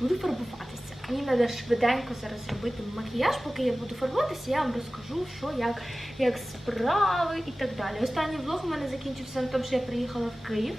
буду фарбуватися. Мені треба швиденько зараз зробити макіяж. Поки я буду фарбуватися, я вам розкажу, що як, як справи і так далі. Останній влог у мене закінчився на тому, що я приїхала в Київ.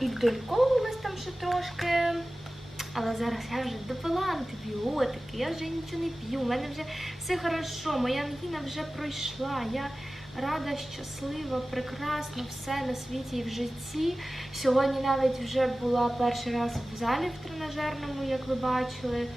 І доліковувалась там ще трошки. Але зараз я вже допила антибіотики, я вже нічого не п'ю, у мене вже все хорошо, моя ангіна вже пройшла. Я рада, щаслива, прекрасно, все на світі і в житті. Сьогодні навіть вже була перший раз в залі в тренажерному, як ви бачили. Е,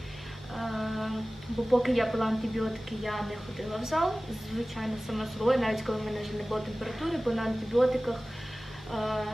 Бо поки я пила антибіотики, я не ходила в зал. Звичайно, сама собою, навіть коли в мене вже не було температури, бо на антибіотиках Е,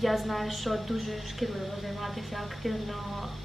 Я знаю, що дуже шкідливо займатися активно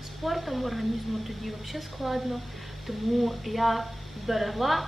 спортом, організму тоді взагалі складно. Тому я берегла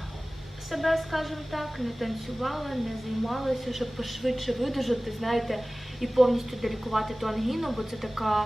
себе, скажімо так, не танцювала, не займалася, щоб пошвидше видужати, знаєте, і повністю долікувати ту ангіну, бо це така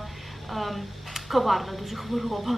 ем, коварна дуже хвороба. Е,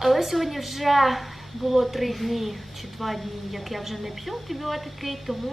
Але сьогодні вже було три дні чи два дні, як я вже не п'ю антибіотики, тому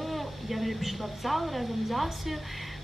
я вже пішла в зал разом з Асею.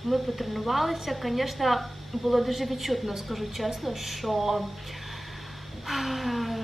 Ми потренувалися. Звісно, було дуже відчутно, скажу чесно, що,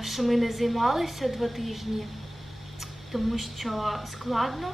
що ми не займалися два тижні, тому що складно.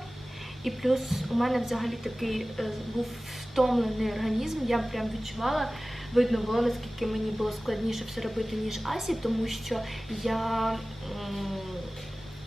І плюс у мене взагалі такий е, був втомлений організм. Я прям відчувала, видно було, наскільки мені було складніше все робити, ніж Асі, тому що я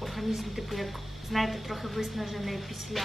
організм, типу, як знаєте, трохи виснажений після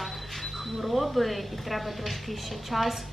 хвороби, і треба трошки ще час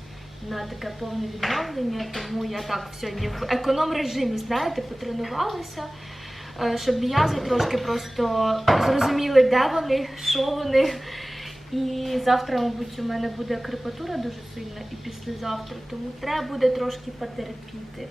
на таке повне відновлення. Тому я так сьогодні в економ режимі, знаєте, потренувалася. Е, Щоб м'язи трошки просто зрозуміли, де вони, що вони. І завтра, мабуть, у мене буде крепатура дуже сильна і післязавтра, тому треба буде трошки потерпіти.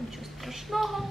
Нічого страшного.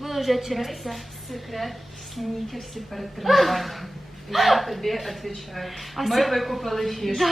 Ми вже через це. Секрет снікерсі перед тренуванням. Я тобі відповідаю. Ми викупили фішку.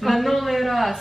Да. Минулий раз,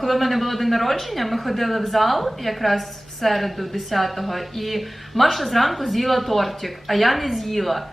коли в мене було день народження, ми ходили в зал якраз в середу 10-го, і Маша зранку з'їла тортик, а я не з'їла.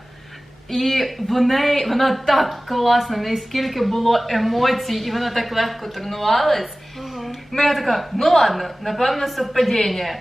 І в неї вона так класна, в неї скільки було емоцій, і вона так легко тренувалась. Ага. Ми я така, ну ладно, напевно, совпадіння.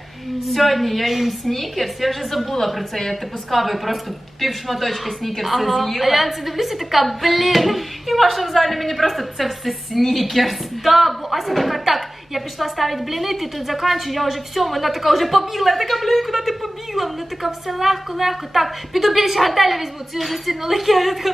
Сьогодні я їм снікерс, я вже забула про це. Я типу з кавою просто пів шматочка снікерса Ага. з'їла. А я на це дивлюся така, блін. І Маша в залі мені просто це все снікерс. Да, бо Ася така, так, я пішла ставити бліни, ти тут заканчуй, я вже все, вона така вже побігла, я така, блін, куди ти побігла? Вона така, все легко, легко, так, піду більше гантеля візьму, це вже сильно легке, я така,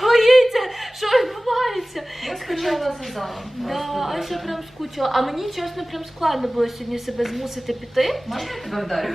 боїться, що відбувається? Я скучала за залом. Да, Ася прям скучила, а мені, чесно, прям складно було сьогодні себе змусити піти. Можна я тебе вдарю?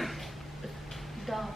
Да.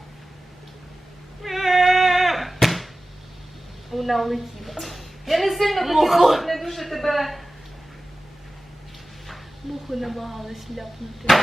Вона улетіла. Я не сильно хотіла, щоб не дуже тебе. Муху намагалась ляпнути.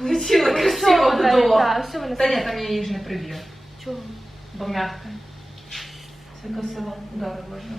Влетіла Ну, красиво вона, додому. вона Та ні, там я її ж не приб'ю, Чого? бо м'яка. Це косила удару можна.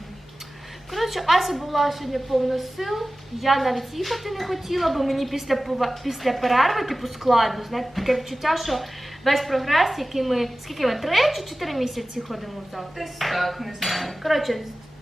Коротше, Ася була сьогодні повна сил. Я навіть їхати не хотіла, бо мені після пова- після перерви, типу, складно. Знаєте, таке відчуття, що весь прогрес, який ми скільки ми три чи чотири місяці ходимо в зал. Десь так, не знаю. Коротше,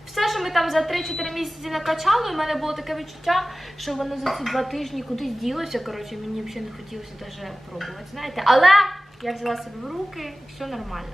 все, що ми там за 3-4 місяці накачали, у мене було таке відчуття, що воно за ці два тижні кудись ділося. Коротше, мені взагалі не хотілося навіть пробувати. Знаєте, але я взяла себе в руки, і все нормально.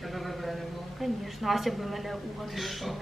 Тебе вибору не було. Звісно, Ася би мене угодила.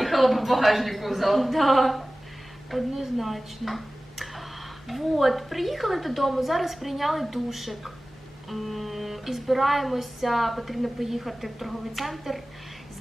Їхала по багажнику в зал. Да, однозначно. Вот, приїхали додому, зараз прийняли душик. І збираємося, потрібно поїхати в торговий центр,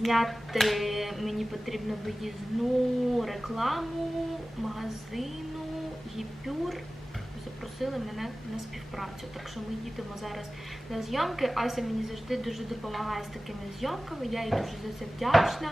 зняти мені потрібно виїзну рекламу магазину Гіпюр. Запросили мене на співпрацю. Так що ми їдемо зараз на зйомки. Ася мені завжди дуже допомагає з такими зйомками. Я їй дуже за це вдячна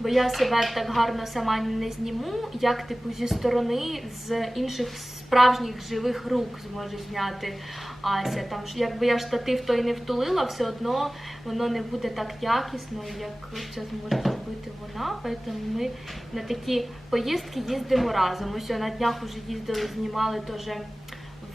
бо я себе так гарно сама не зніму, як типу зі сторони з інших справжніх живих рук зможе зняти Ася. Там ж якби я штатив той не втулила, все одно воно не буде так якісно, як це зможе зробити вона. Тому ми на такі поїздки їздимо разом. Ось на днях уже їздили, знімали теж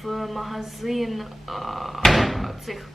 в магазин а, цих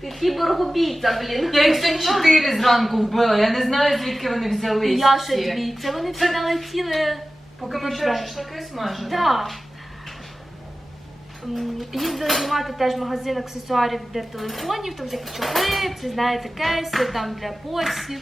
Ти кіборг-убійця, блін. Я їх сьогодні чотири зранку вбила, я не знаю, звідки вони взялись. Я ще дві. Це вони всі налетіли. Поки ми вчора шашлики смажили. Да. М, Їздили знімати теж магазин аксесуарів для телефонів, там всякі чохли, це знаєте, кейси, там для посів,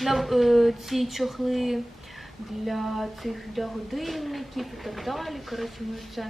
на е, ці чохли, для цих для годинників і так далі. Коротше, ми це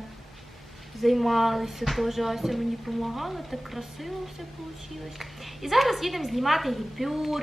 займалися теж. Ася мені допомагала, так красиво все вийшло. І зараз їдемо знімати гіпюр.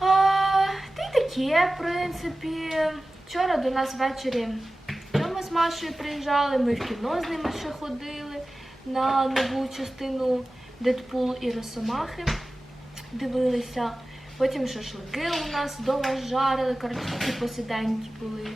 А, та й таке, в принципі. Вчора до нас ввечері Тьома з Машею приїжджали, ми в кіно з ними ще ходили на нову частину Дедпул і Росомахи. Дивилися. Потім шашлики у нас вдома жарили, такі посиденьки були.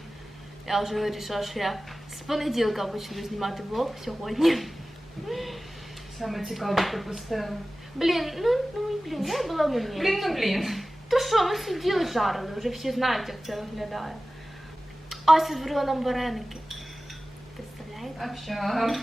Я вже вирішила, що я з понеділка почну знімати влог сьогодні. Саме цікаве пропустила. Блін, ну, ну блін, я була в моменті. Блін, ну блін. То що, ми сиділи жарили, вже всі знають, як це виглядає. Ася зварила нам вареники. Представляєте? Общага.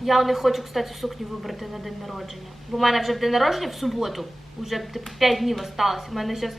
Я не хочу, кстати, сукню вибрати на день народження. Бо в мене вже в день народження в суботу. Уже типу 5 днів осталось. У мене зараз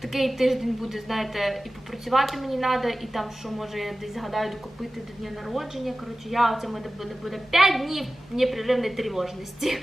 такий тиждень буде, знаєте, і попрацювати мені треба, і там, що може я десь згадаю докупити до дня народження. Коротше, я оце мене буде, буде 5 днів непреривної тривожності.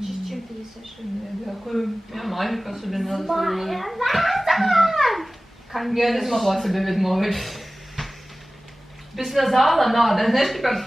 Чи з чим ти їсиш? Дякую. Я магіка собі назвала. Я не змогла собі відмовити. Після зала надо, знаєш, типа,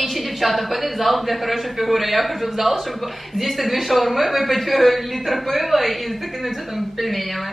інші дівчата ходять в зал для хорошої фігури. Я ходжу в зал, щоб з'їсти дві шаурми, випити літр пива і закинутися там пельменями.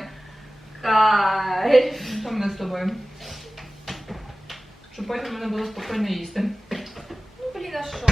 Кайф. Що ми з тобою? Щоб потім можна було спокійно їсти. Ну, блін, а що?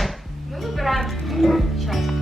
Ми вибираємо. Щас.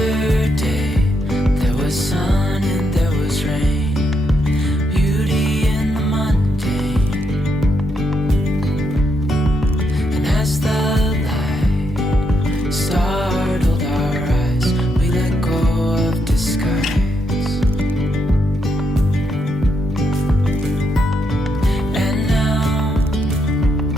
answer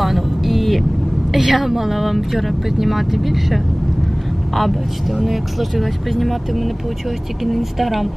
плану. І я мала вам вчора познімати більше. А бачите, воно як сложилось познімати, в мене вийшло тільки на інстаграм.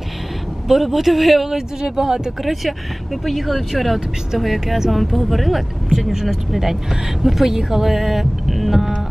Бо роботи виявилось дуже багато. Коротше, ми поїхали вчора, от після того, як я з вами поговорила, сьогодні вже наступний день. Ми поїхали на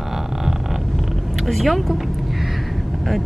зйомку.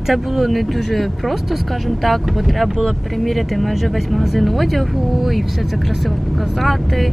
Це було не дуже просто, скажімо так, бо треба було переміряти майже весь магазин одягу і все це красиво показати.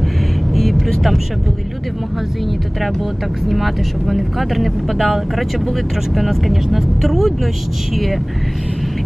І плюс там ще були люди в магазині, то треба було так знімати, щоб вони в кадр не попадали. Коротше, були трошки у нас, звісно, труднощі.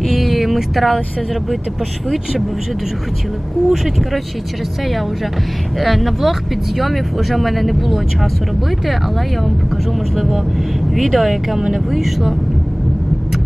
І ми старалися зробити пошвидше, бо вже дуже хотіли кушати. Коротше, і через це я вже е, на влог під зйомів вже в мене не було часу робити, але я вам покажу, можливо, відео, яке в мене вийшло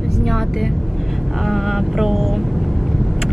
зняти а, про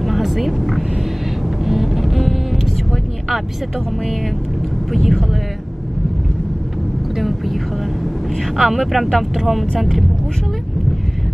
магазин. Сьогодні, а після того ми поїхали. Куди ми поїхали? А, ми прям там в торговому центрі покушали,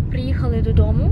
приїхали додому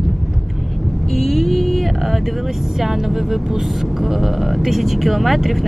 і е, дивилися новий випуск е, тисячі кілометрів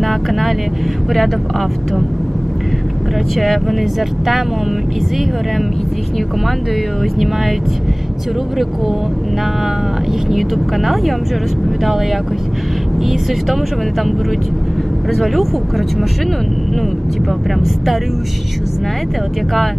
на, каналі Урядов Авто. Коротше, вони з Артемом і з Ігорем і з їхньою командою знімають цю рубрику на їхній ютуб канал, я вам вже розповідала якось. І суть в тому, що вони там беруть розвалюху, коротше, машину, ну, типу, прям старющу, знаєте, от яка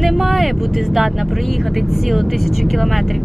не має бути здатна проїхати цілу тисячу кілометрів.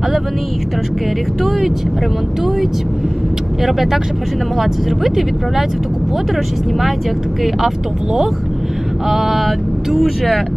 Але вони їх трошки рихтують, ремонтують і роблять так, щоб машина могла це зробити. І відправляються в таку подорож і знімають як такий автовлог. А, дуже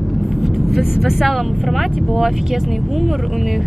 в веселому форматі, бо офігезний гумор у них.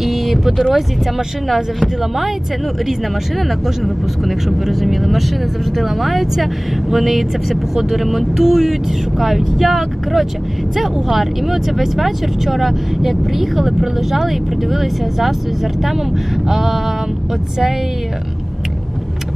І по дорозі ця машина завжди ламається. Ну, різна машина на кожен випуску, щоб ви розуміли. Машини завжди ламаються, вони це все по ходу ремонтують, шукають як. Коротше, це угар. І ми оце весь вечір вчора, як приїхали, пролежали і придивилися з Асою, з Артемом а, оцей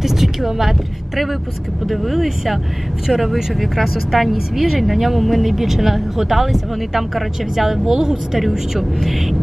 тисячу кілометрів. Три випуски подивилися. Вчора вийшов якраз останній свіжий. На ньому ми найбільше наготалися. Вони там, коротше, взяли Волгу старющу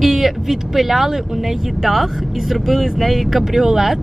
і відпиляли у неї дах і зробили з неї кабріолет.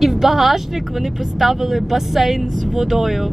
І в багажник вони поставили басейн з водою.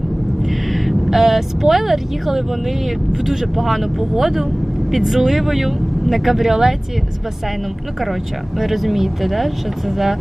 Е, спойлер, їхали вони в дуже погану погоду під зливою на кабріолеті з басейном. Ну коротше, ви розумієте, да? що це за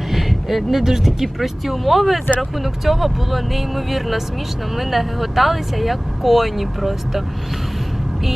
е, не дуже такі прості умови. За рахунок цього було неймовірно смішно. Ми нагиготалися як коні просто. І.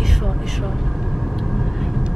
І що, і що?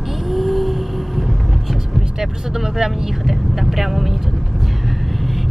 І. Щас просто. Я просто думаю, куди мені їхати. Так, прямо мені тут.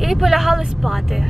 І полягали спати.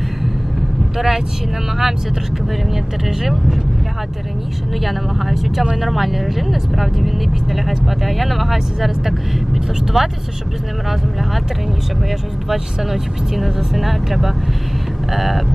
До речі, намагаємося трошки вирівняти режим, лягати раніше. Ну я намагаюся. У цьому і нормальний режим, насправді він не пізно лягає спати. А я намагаюся зараз так підлаштуватися, щоб з ним разом лягати раніше, бо я щось в 2 часа ночі постійно засинаю, треба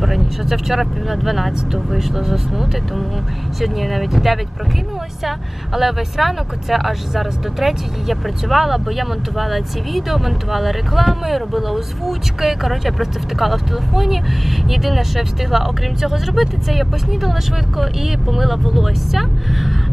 пораніше. Це вчора пів на 12 вийшло заснути, тому сьогодні я навіть в 9 прокинулася. Але весь ранок, це аж зараз до третьої, я працювала, бо я монтувала ці відео, монтувала реклами, робила озвучки. Коротше, я просто втикала в телефоні. Єдине, що я встигла, окрім цього, зробити, це я поснідала швидко і помила волосся.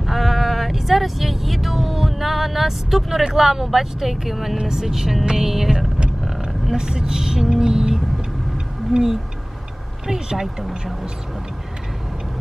А, і зараз я їду на наступну рекламу. Бачите, який у мене насичений е, насичені дні. Приїжджайте вже, господи.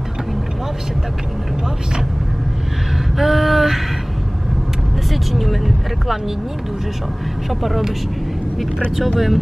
Так він рвався, так він рвався. Е, насичені в мене рекламні дні дуже що. Що поробиш? Відпрацьовуємо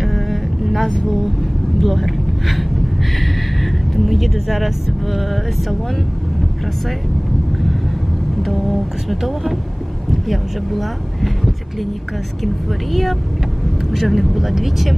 е, назву блогер. Тому їду зараз в салон краси до косметолога. Я вже була. Це клініка Скінфорія. Вже в них була двічі.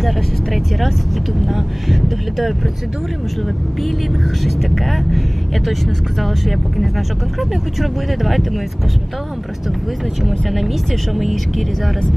Зараз ось третій раз їду на доглядові процедури, можливо, пілінг, щось таке. Я точно сказала, що я поки не знаю, що конкретно я хочу робити. Давайте ми з косметологом просто визначимося на місці, що моїй шкірі зараз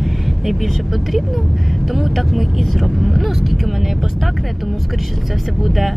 найбільше потрібно. Тому так ми і зробимо. Ну, оскільки в мене постакне, тому скоріше це все буде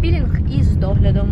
пілінг із доглядом.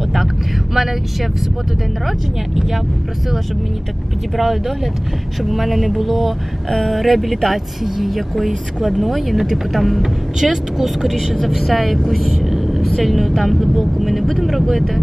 Отак. У мене ще в суботу день народження, і я попросила, щоб мені так підібрали догляд, щоб у мене не було е, реабілітації якоїсь складної. Ну, типу, там чистку, скоріше за все, якусь е, сильну там глибоку ми не будемо робити.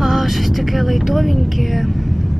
А щось таке лайтовеньке,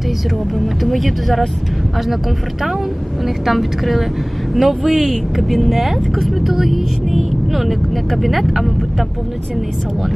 та й зробимо. Тому їду зараз аж на Комфортаун. У них там відкрили новий кабінет косметологічний. Ну, не, не кабінет, а мабуть там повноцінний салон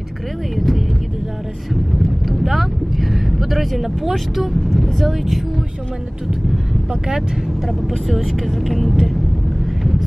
відкрили, і це я їду зараз туди. По дорозі на пошту залечусь. У мене тут пакет, треба посилочки закинути.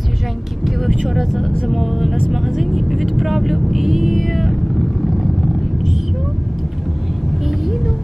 Свіженькі, які ви вчора замовили нас в магазині, відправлю і все. І їду.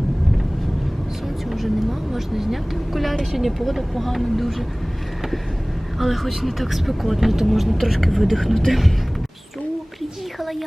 Сонця вже нема, можна зняти окуляри. Сьогодні погода погана дуже. Але хоч не так спекотно, то можна трошки видихнути.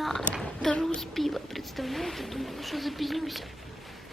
Все, приїхала я. Даже успіла, представляєте? Думала, що запізнюся.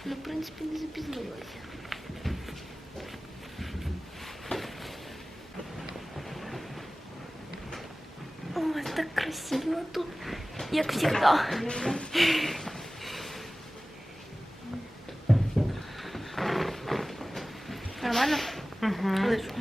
Ну, в принципі, не запізнилася. Ой, так красиво тут, як завжди. Нормально? Угу. Лежу.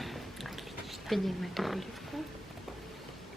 Підіймайте голівку.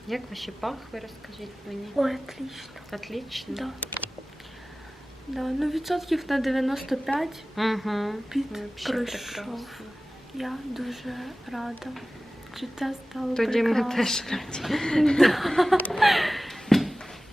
Як ваші пахви, розкажіть мені. Ой, отлично. Отлично. Да. Да, ну відсотків на 95 Угу. під пройшов. Я дуже рада. Життя стало Тоді ми теж раді.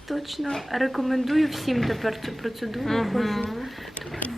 Точно рекомендую всім тепер цю процедуру ходжу. Угу.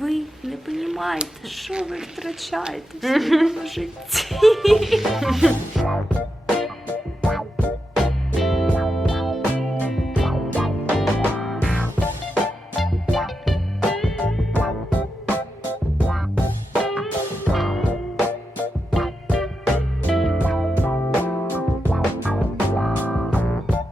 Ви не розумієте, що ви втрачаєте в своєму житті.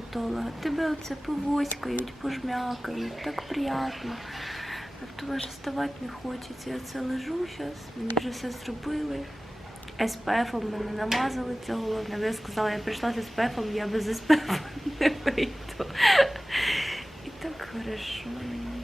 Косметолога, тебе оце повоськають, пожмякають, так приємно. А то аж вставати не хочеться. Я це лежу зараз, мені вже все зробили. СПФ мене намазали, це головне. Я сказала, я прийшла з СПФ, я без СПФ не вийду. І так хорошо. мені.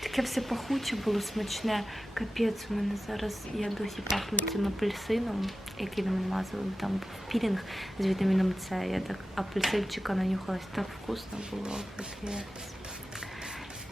Таке все пахуче було смачне. Капець у мене зараз я досі пахну цим апельсином, який нам намазали. Там був пілінг з вітаміном С. Я так апельсинчика нанюхалась, так вкусно було.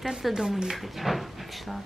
Тепер додому їхати. Пішла.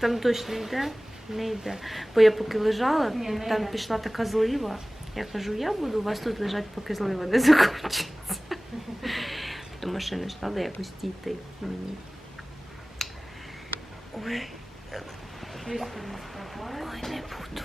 Там дощ не йде, не йде. Бо я поки лежала, не там йде. пішла така злива. Я кажу, я буду у вас тут лежати, поки злива не закінчиться. До машини ждали якось дійти мені. Ой, ой, не буду.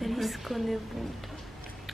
Різко не буду.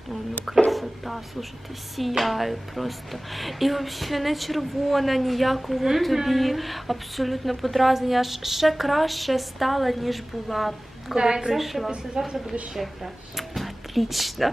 Ой, ну красота, слушайте, сіяю просто. І взагалі не червона, ніякого тобі абсолютно подразнення. Аж ще краще стала, ніж була, коли прийшла. післязавтра буде ще краще. Отлично.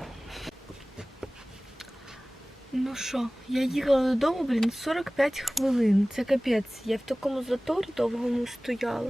Ну що, я їхала додому, блін, 45 хвилин. Це капець. Я в такому заторі довгому стояла.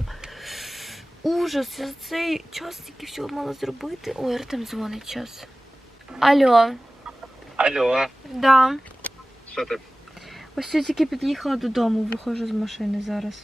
Ужас, за цей час тільки всього мала зробити. Ой, Артем дзвонить час. Алло, Алло, да. що ти? Ось я тільки під'їхала додому, виходжу з машини зараз.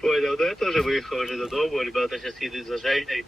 Понял, да я теж виїхав вже додому, ребята зараз їдуть за Женей,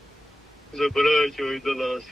забирають його і до нас.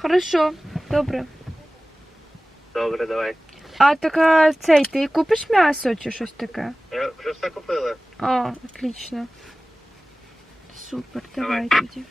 Хорошо, добре. Добре, давай. А така цей, ти купиш м'ясо чи щось таке? Я вже все купила. А, отлично. Супер, давай Давай. тоді.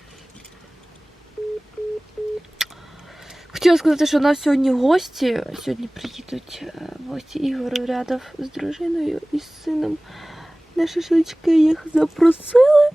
Хотіла сказати, що у нас сьогодні гості. Сьогодні приїдуть е, гості Ігор Рядов з дружиною і з сином. На шашлички їх запросили.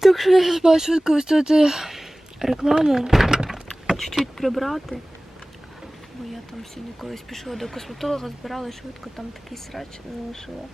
Так що я зараз маю швидко виставити рекламу, чуть-чуть прибрати. Бо я там сьогодні колись пішла до косметолога, збирала швидко, там такий срач залишила.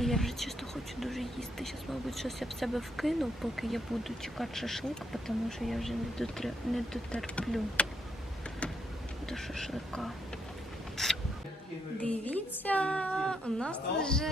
І я вже чисто хочу дуже їсти. Зараз, мабуть, щось я в себе вкину, поки я буду чекати шашлик, тому що я вже не, дотр... не дотерплю до шашлика. Дивіться, у нас вже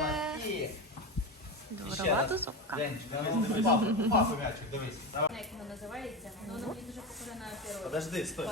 дворова тусовка. М'ячик, дивись. Подожди, стой.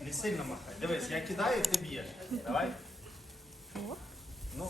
Не сильно махай. Дивись, я кидаю, ти б'єш. Давай. Ну.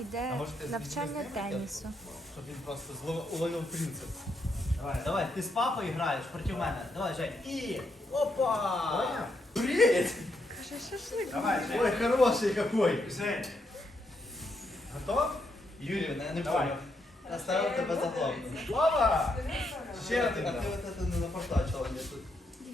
Іде А навчання тенісу. Щоб він просто зловив уловив принцип. Давай, давай, ти з папою граєш проти мене. Давай, Жень. І. Опа! Привіт! Давай, Жень. Ой, хороший какой. Жень. Готов? Юрій, я не Давай. понял. Оставив тебе за хлопцем. Опа! Ще А один. ти от це не напортачила мені тут.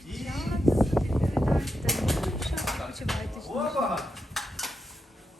І. Почувайтесь. Опа!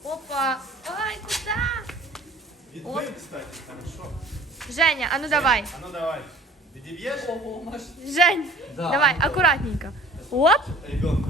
Опа! Ай, куди? Відбив, кстати, хорошо. Женя, а ну давай. А ну давай. Відіб'єш? Жень, давай, акуратненько. Оп! Ребенка.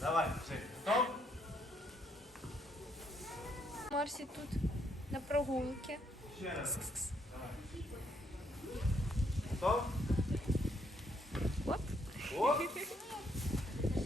Давай, Жень. Готов? Марсі тут на прогулки. Ще раз. Давай. Готов? Оп. Оп.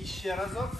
І ще разок.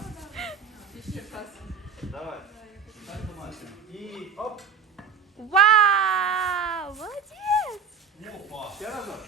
Давай. І оп. Вау! Молодець! Опа. Ще разок.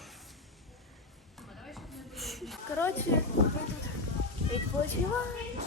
Коротше, ми тут відпочиваємо.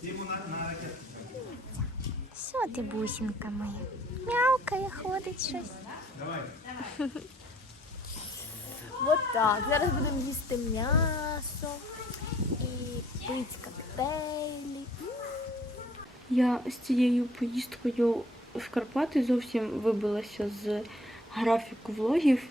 Ти йому на, на ракетку. Що ти, бусинка моя? Мяукає, ходить щось. Давай. Вот так. Зараз будемо їсти м'ясо і пити коктейлі. Я з цією поїздкою в Карпати зовсім вибилася з графіку влогів.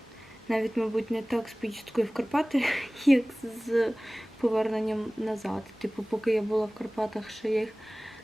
Навіть, мабуть, не так з поїздкою в Карпати, як з поверненням назад. Типу, поки я була в Карпатах, ще я їх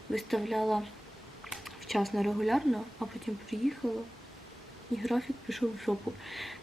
виставляла вчасно регулярно, а потім приїхала їхній графік пішов в жопу.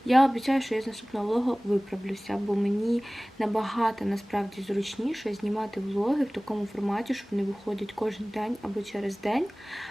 Я обіцяю, що я з наступного влогу виправлюся, бо мені набагато насправді зручніше знімати влоги в такому форматі, що вони виходять кожен день або через день,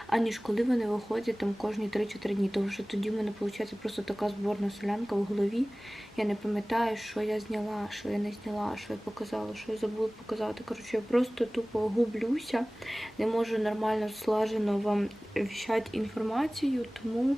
аніж коли вони виходять там кожні 3-4 дні. Тому що тоді в мене виходить просто така зборна солянка в голові. Я не пам'ятаю, що я зняла, що я не зняла, що я показала, що я забула показати. Коротше, я просто тупо гублюся, не можу нормально слажено вам віщати інформацію, тому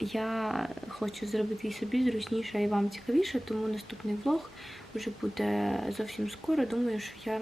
я хочу зробити і собі зручніше, і вам цікавіше, тому наступний влог вже буде зовсім скоро. Думаю, що я е,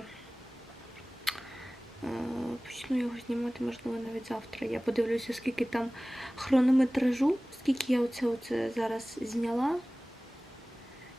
почну його знімати, можливо, навіть завтра. Я подивлюся, скільки там хронометражу, скільки я оце, оце зараз зняла.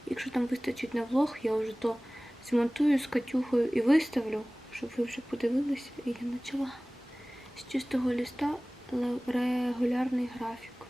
Якщо там вистачить на влог, я вже то змонтую з Катюхою і виставлю, щоб ви вже подивилися. І я почала з чистого листа ле- регулярний графік.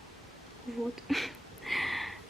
Вот.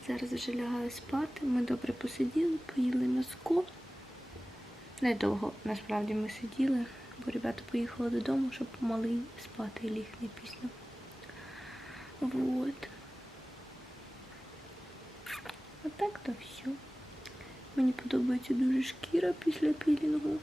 Зараз вже лягаю спати. Ми добре посиділи, поїли м'яско. Недовго насправді ми сиділи, бо ребята поїхали додому, щоб малий спати і ліг не пізно. Вот. А так то все. Мені подобається дуже шкіра після пілінгу.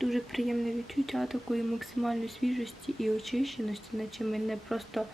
Дуже приємне відчуття такої максимальної свіжості і очищеності, наче мене просто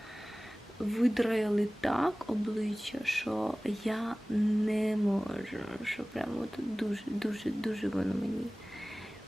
видраїли так обличчя, що я не можу. Що прямо от дуже, дуже, дуже воно мені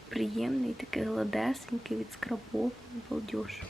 приємне і таке гладесеньке від скрабов, балдеж.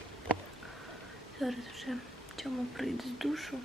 Зараз вже чому прийду з душу.